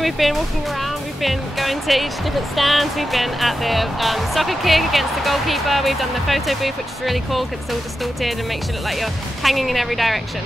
we've been walking around, we've been going to each different stands, we've been at the um, soccer kick against the goalkeeper, we've done the photo booth, which is really cool because it's all distorted and makes you look like you're hanging in every direction.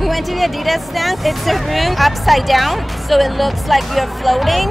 We went to the Adidas stand. It's a room upside down, so it looks like you're floating.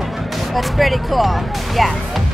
That's pretty cool. Yes.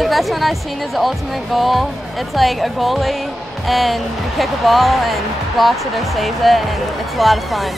The best one I've seen is the ultimate goal. It's like a goalie and you kick a ball and blocks it or saves it and it's a lot of fun.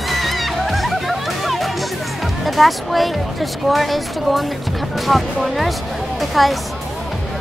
The best way to score is to go in the top corners because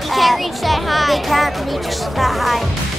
you can't uh, reach that high. They can't reach that high.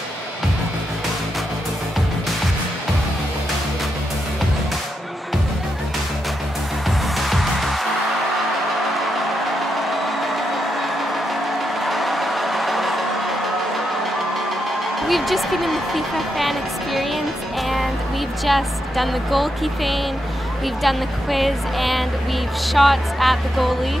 We've just been in the FIFA fan experience and we've just done the goalkeeping, we've done the quiz, and we've shot at the goalie.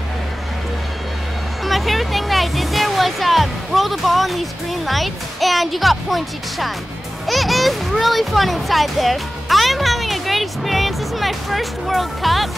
My favorite thing that I did there was uh, roll the ball in these green lights and you got points each time. It is really fun inside there. I am having a great experience. This is my first World Cup,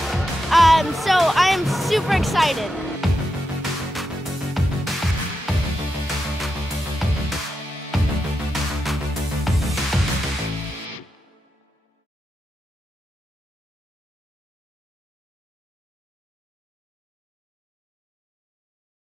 um, so I am super excited.